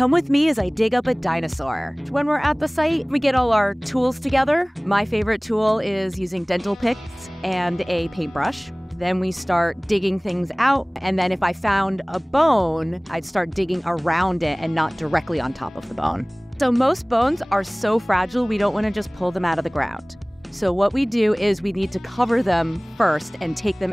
Come with me as I dig up a dinosaur. When we're at the site, we get all our tools together. My favorite tool is using dental picks and a paintbrush. Then we start digging things out. And then if I found a bone, I'd start digging around it and not directly on top of the bone. So most bones are so fragile, we don't want to just pull them out of the ground. So what we do is we need to cover them first and take them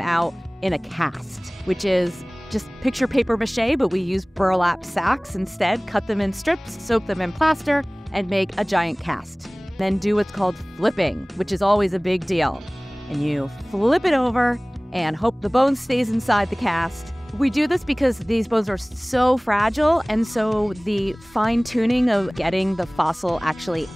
out in a cast, which is just picture paper mache, but we use burlap sacks instead, cut them in strips, soak them in plaster, and make a giant cast. Then do what's called flipping, which is always a big deal. And you flip it over and hope the bone stays inside the cast. We do this because these bones are so fragile, and so the fine tuning of getting the fossil actually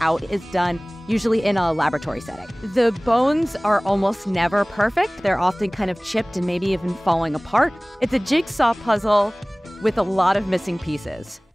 out is done usually in a laboratory setting. The bones are almost never perfect. They're often kind of chipped and maybe even falling apart. It's a jigsaw puzzle with a lot of missing pieces.